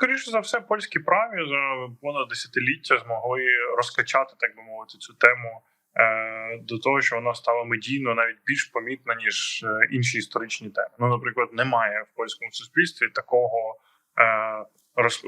скоріше за все, польські праві за понад десятиліття змогли розкачати, так би мовити, цю тему е, до того, що вона стала медійно навіть більш помітна ніж е, інші історичні теми. Ну, наприклад, немає в польському суспільстві такого е, роз,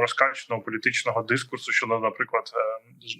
розкачаного політичного дискурсу щодо, наприклад,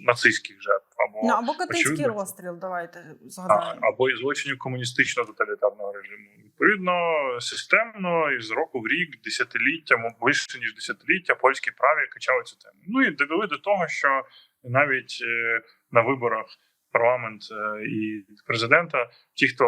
нацистських жертв Ну або катинський очевидно, розстріл, давайте так, згадаємо. або і злочинів комуністично тоталітарного режиму. Відповідно, системно і з року в рік, десятиліття, вище ніж десятиліття, польські праві качали цю тему. Ну і довели до того, що навіть е, на виборах парламент е, і президента, ті, хто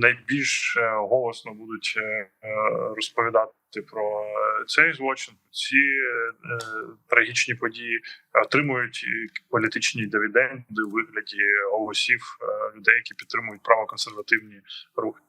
найбільш е, голосно будуть е, е, розповідати про цей злочин, ці е, трагічні події отримують політичні дивіденди у вигляді голосів е, людей, які підтримують правоконсервативні рухи.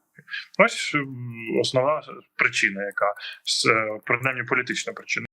Ось основна причина, яка е, принаймні політична причина.